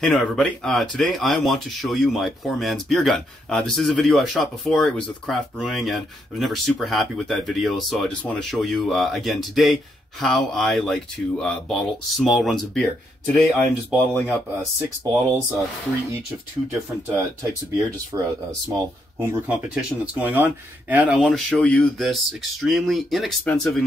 Hey now everybody, uh, today I want to show you my poor man's beer gun. Uh, this is a video I've shot before, it was with Craft Brewing and I was never super happy with that video so I just want to show you uh, again today how I like to uh, bottle small runs of beer. Today I'm just bottling up uh, six bottles, uh, three each of two different types of beer just for a, a small homebrew competition that's going on and I want to show you this extremely inexpensive and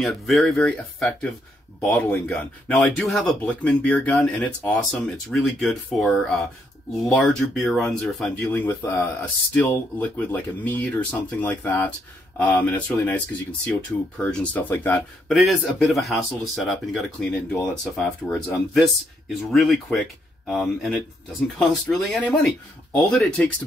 yet very very effective bottling gun. Now I do have a Blichmann beer gun and it's awesome. It's really good for uh, larger beer runs or if I'm dealing with uh, a still liquid like a mead or something like that. Um, and it's really nice because you can CO2 purge and stuff like that. But it is a bit of a hassle to set up and you got to clean it and do all that stuff afterwards. Um, this is really quick. Um, and it doesn't cost really any money. All that it takes to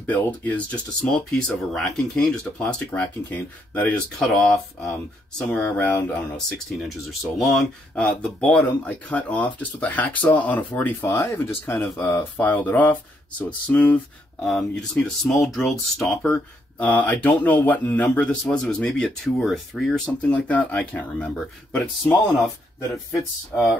build is just a small piece of a racking cane, just a plastic racking cane that I just cut off um, somewhere around, I don't know, 16 inches or so long. Uh, the bottom I cut off just with a hacksaw on a 45 and just kind of uh, filed it off so it's smooth. Um, you just need a small drilled stopper. Uh, I don't know what number this was. It was maybe a two or a three or something like that. I can't remember. But it's small enough that it fits uh,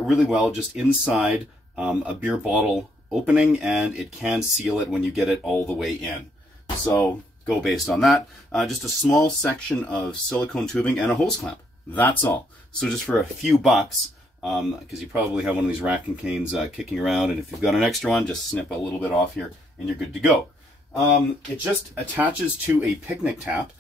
really well just inside um, a beer bottle opening and it can seal it when you get it all the way in. So go based on that. Uh, just a small section of silicone tubing and a hose clamp. That's all. So just for a few bucks, because um, you probably have one of these racking canes uh, kicking around, and if you've got an extra one, just snip a little bit off here and you're good to go. Um, it just attaches to a picnic tap.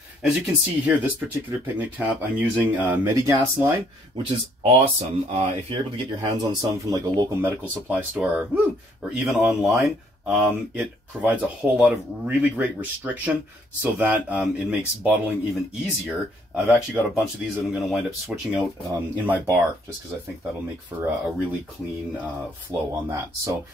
As you can see here, this particular picnic tap, I'm using uh, Medigas line, which is awesome. Uh, if you're able to get your hands on some from like a local medical supply store or, or even online, um, it provides a whole lot of really great restriction so that um, it makes bottling even easier. I've actually got a bunch of these that I'm going to wind up switching out um, in my bar just because I think that'll make for a, a really clean uh, flow on that. So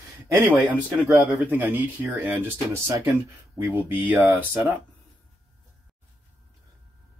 anyway, I'm just going to grab everything I need here and just in a second we will be uh, set up.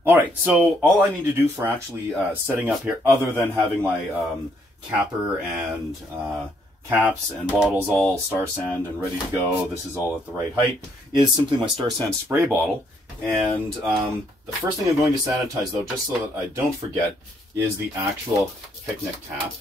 All right, so all I need to do for actually uh, setting up here, other than having my um, capper and uh, caps and bottles all Star San and ready to go, this is all at the right height, is simply my Star San spray bottle. And um, the first thing I'm going to sanitize though, just so that I don't forget, is the actual picnic tap.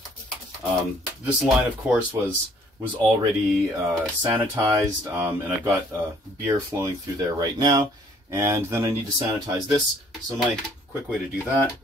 Um, this line, of course, was was already uh, sanitized, um, and I've got uh, beer flowing through there right now. And then I need to sanitize this. So my quick way to do that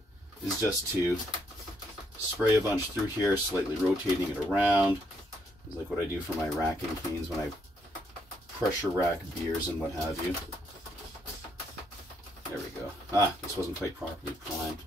is just to spray a bunch through here, slightly rotating it around. Like what I do for my racking canes when I pressure rack beers and what have you. There we go. Ah, this wasn't quite properly primed.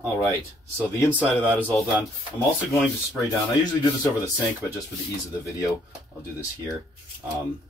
All right, so the inside of that is all done. I'm also going to spray down. I usually do this over the sink, but just for the ease of the video, I'll do this here. Um,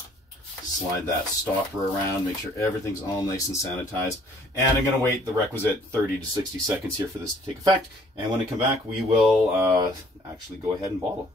slide that stopper around, make sure everything's all nice and sanitized. And I'm gonna wait the requisite 30 to 60 seconds here for this to take effect. And when I come back, we will uh, actually go ahead and bottle.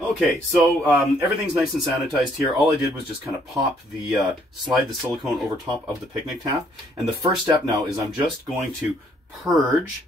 Okay, so um, everything's nice and sanitized here. All I did was just kind of pop the, uh, slide the silicone over top of the picnic tap. And the first step now is I'm just going to purge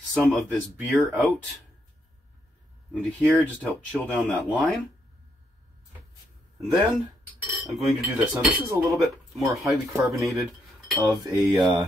some of this beer out into here just to help chill down that line. And then I'm going to do this. Now this is a little bit more highly carbonated of a uh,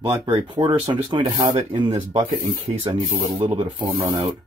blackberry porter, so I'm just going to have it in this bucket in case I need to let a little bit of foam run out.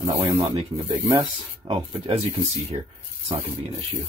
And that way I'm not making a big mess. Oh, but as you can see here, it's not going to be an issue.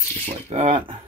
Just like that.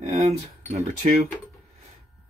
And number two.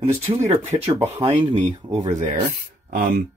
And this two liter pitcher behind me over there, um,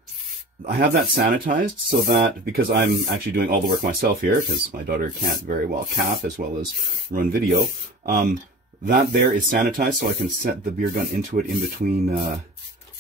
I have that sanitized so that because I'm actually doing all the work myself here because my daughter can't very well cap as well as run video. Um, that there is sanitized so I can set the beer gun into it in between uh,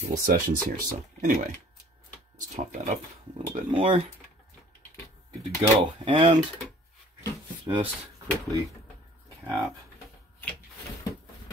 little sessions here. So anyway, let's top that up a little bit more. Good to go. And just quickly cap.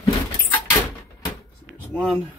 So there's one.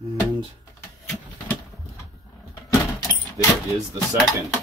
And there is the second.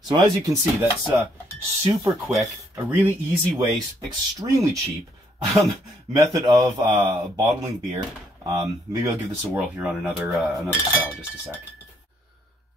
So as you can see, that's uh, super quick, a really easy way, extremely cheap um, method of uh, bottling beer. Um, maybe I'll give this a whirl here on another uh, another style just a sec.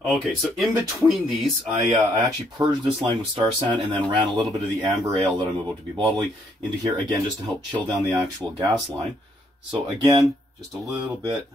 Okay, so in between these, I, uh, I actually purged this line with Star San and then ran a little bit of the amber ale that I'm about to be bottling into here again just to help chill down the actual gas line. So again, just a little bit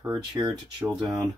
purge here to chill down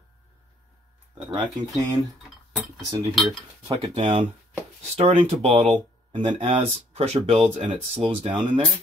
that racking cane, get this into here, tuck it down, starting to bottle, and then as pressure builds and it slows down in there,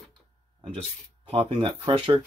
I'm just popping that pressure,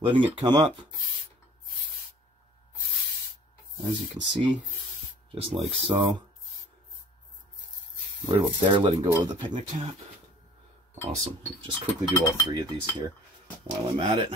letting it come up. As you can see, just like so. Right about there, letting go of the picnic tap. Awesome. Just quickly do all three of these here while I'm at it.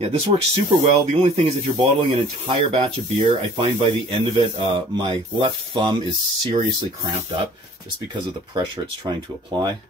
Yeah, this works super well. The only thing is if you're bottling an entire batch of beer, I find by the end of it, uh, my left thumb is seriously cramped up just because of the pressure it's trying to apply.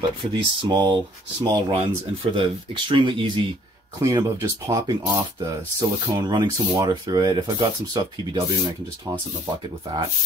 But for these small, small runs and for the extremely easy cleanup of just popping off the silicone, running some water through it, if I've got some stuff PBW, and I can just toss it in the bucket with that.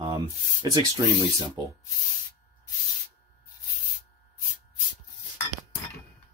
Um, it's extremely simple.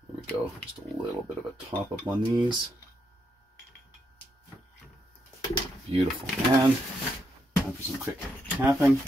There we go. Just a little bit of a top up on these. Beautiful. And time for some quick tapping.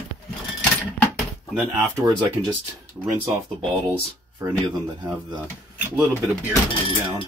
And then afterwards I can just rinse off the bottles for any of them that have the little bit of beer coming down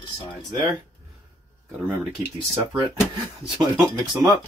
the sides there. Got to remember to keep these separate so I don't mix them up.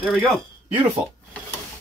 There we go. Beautiful.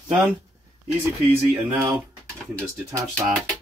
Done. Easy peasy. And now I can just detach that.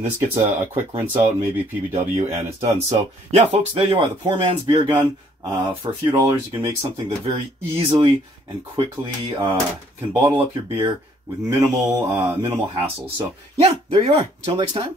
And this gets a, a quick rinse out and maybe a PBW and it's done. So yeah, folks, there you are. The poor man's beer gun. Uh, for a few dollars, you can make something that very easily and quickly uh, can bottle up your beer with minimal uh, minimal hassle. So yeah, there you are. Until next time,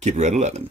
keep it red 11.